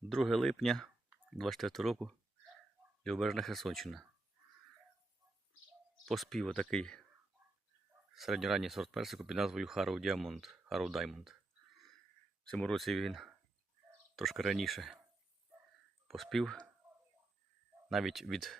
2 липня 24 року Лівобережна Херсонщина. Поспів отакий середньоранній сорт персику під назвою Harrow Diamond. Harrow Diamond. В цьому році він трошки раніше поспів навіть від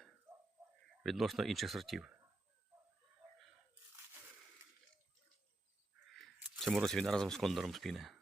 відносно інших сортів. В цьому році він разом з кондором спіне.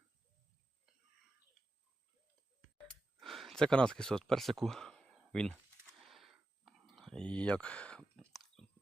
Це канадський сорт персику. Він як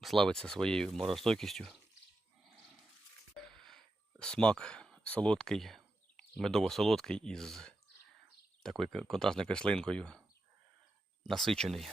славиться своєю моростойкістю. Смак солодкий, медово-солодкий із такою контрастною кислинкою. Насичений.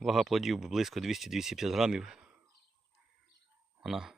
Вага плодів близько 200-250 грамів. Вона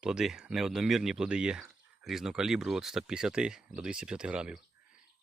плоди неодномірні, плоди є різного калібру від 150 до 250 грамів.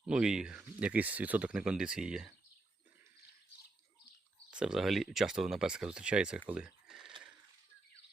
Ну і якийсь відсоток некондиції є. Це взагалі часто на персиках зустрічається, коли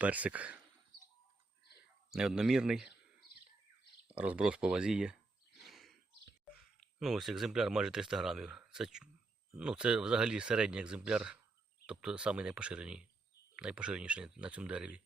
персик неодномірний, розброс по вазі є. Ну, ось екземпляр майже 300 грамів. Це, ну, це взагалі середній екземпляр, тобто самий найпоширеніший, найпоширеніший на цьому дереві.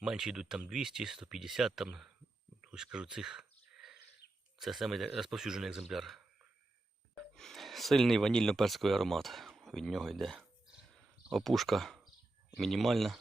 Менші йдуть там 200, 150, там, ось кажу, цих. Це самий розповсюджений екземпляр. Сильний ванільно-персиковий аромат від нього йде. Опушка мінімальна.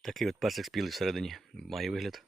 Такий от персик спілий всередині має вигляд.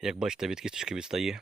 Як бачите, від кісточки відстає.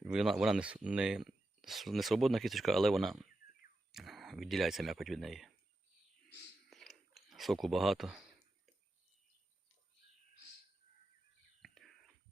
Вона, вона не, не, не свободна кісточка, але вона відділяється м'якоть від неї. Соку багато.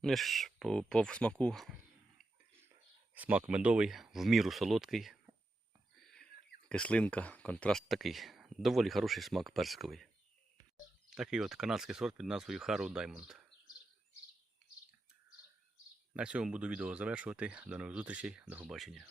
Ну ж по, по смаку смак медовий, в міру солодкий, кислинка, контраст такий. Доволі хороший смак персиковий. Такий от канадський сорт під назвою Harrow Diamond. На цьому буду відео завершувати. До нових зустрічей, до побачення.